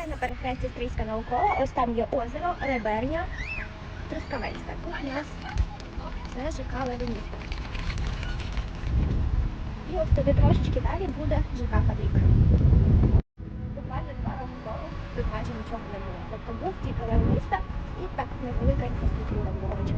Я на перехресті Стрийська наукова, ось там є озеро, Реберня, Трускавецька. Тут нас це ЖК Левенівка. І от туди трошечки далі буде ЖК Фабрик. Буквально два роки тому тут майже нічого не було. Тобто був тільки лев міста і так невелика інфраструктура поруч.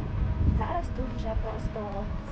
Зараз тут вже просто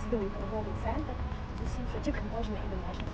свій торговий центр з усім, що тільки можна і не можна.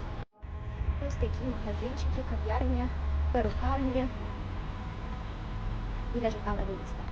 Ось такі магазинчики, кав'ярні, перукарні біля ЖК Леви міста.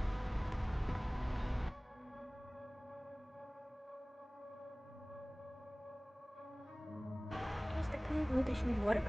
Ось такий внутрішній дворик.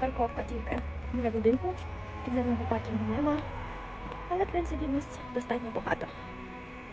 Парковка тільки біля будинку. Підземного паркінгу нема. Але, в принципі, місць достатньо багато.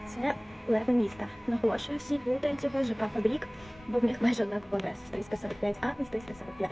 Це леве міста. Наголошую, всі плутають цього ЖК Фабрік, бо в них майже однакова адреса 345 А і 345.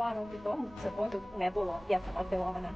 Два роки тому тут не було. Я сама здивована.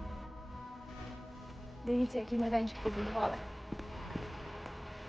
Дивіться, які майданчик побудували.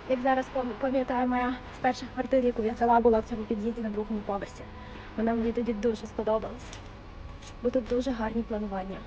Як зараз пам'ятаю, моя з перших квартир, яку я взяла, була в цьому під'їзді на другому поверсі. Вона мені тоді дуже сподобалась. Бо тут дуже гарні планування.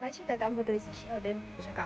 Бачите, там будується ще один ЖК.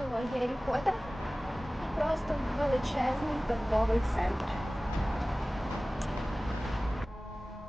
Стоматологія рікота і просто величезний торговий центр.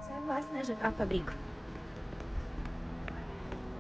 Це власне ЖК Фабрік.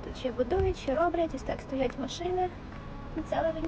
Тут ще будують, ще роблять, ось так стоять машини. Це леве.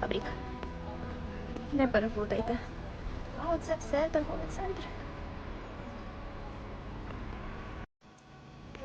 Фабрік. Не переплутайте. А оце все торговий центр.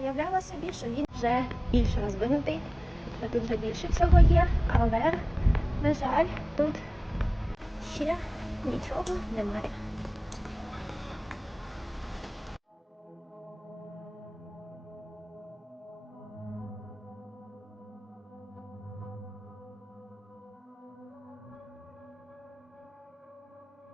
Уявляла собі, що він вже більш розвинутий, тут вже більше всього є, але, на жаль, тут ще нічого немає.